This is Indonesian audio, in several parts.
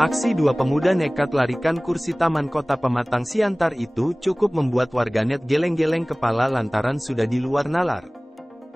Aksi dua pemuda nekat larikan kursi Taman Kota Pematang Siantar itu cukup membuat warganet geleng-geleng kepala lantaran sudah di luar nalar.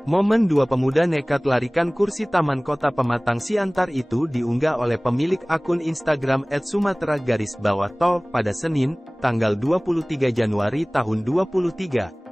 Momen dua pemuda nekat larikan kursi Taman Kota Pematang Siantar itu diunggah oleh pemilik akun Instagram @sumatera garis bawah tol pada Senin, tanggal 23 Januari tahun 2023.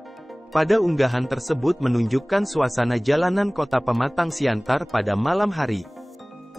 Pada unggahan tersebut menunjukkan suasana jalanan kota Pematang Siantar pada malam hari.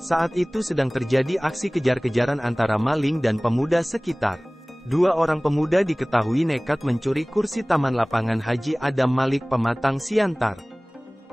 Saat itu sedang terjadi aksi kejar-kejaran antara maling dan pemuda sekitar. Dua orang pemuda diketahui nekat mencuri kursi Taman Lapangan Haji Adam Malik Pematang Siantar.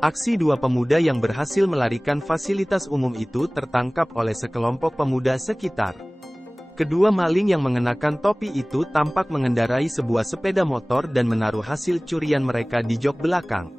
Aksi dua pemuda yang berhasil melarikan fasilitas umum itu tertangkap oleh sekelompok pemuda sekitar. Kedua maling yang mengenakan topi itu tampak mengendarai sebuah sepeda motor dan menaruh hasil curian mereka di jok belakang.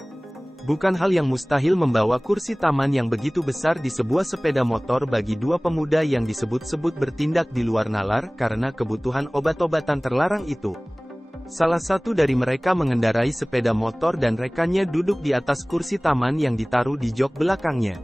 Bukan hal yang mustahil membawa kursi taman yang begitu besar di sebuah sepeda motor bagi dua pemuda yang disebut-sebut bertindak di luar nalar karena kebutuhan obat-obatan terlarang itu. Salah satu dari mereka mengendarai sepeda motor dan rekannya duduk di atas kursi taman yang ditaruh di jok belakangnya.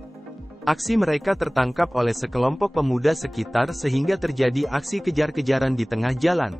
Aksi mereka tertangkap oleh sekelompok pemuda sekitar sehingga terjadi aksi kejar-kejaran di tengah jalan.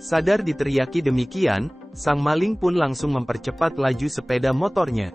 Sadar diteriaki demikian, sang maling pun langsung mempercepat laju sepeda motornya.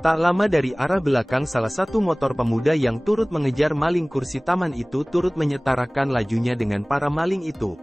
Tak lama dari arah belakang salah satu motor pemuda yang turut mengejar maling kursi taman itu turut menyetarakan lajunya dengan para maling itu.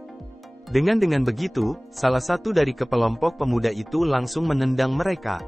Dengan dengan begitu, salah satu dari kepelompok pemuda itu langsung menendang mereka.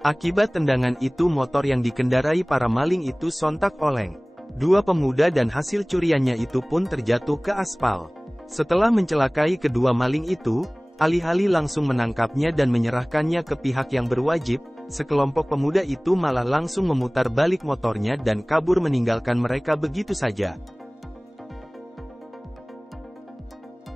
Akibat tendangan itu motor yang dikendarai para maling itu sontak oleng. Dua pemuda dan hasil curiannya itu pun terjatuh ke aspal. Setelah mencelakai kedua maling itu, alih-alih langsung menangkapnya dan menyerahkannya ke pihak yang berwajib, sekelompok pemuda itu malah langsung memutar balik motornya dan kabur meninggalkan mereka begitu saja.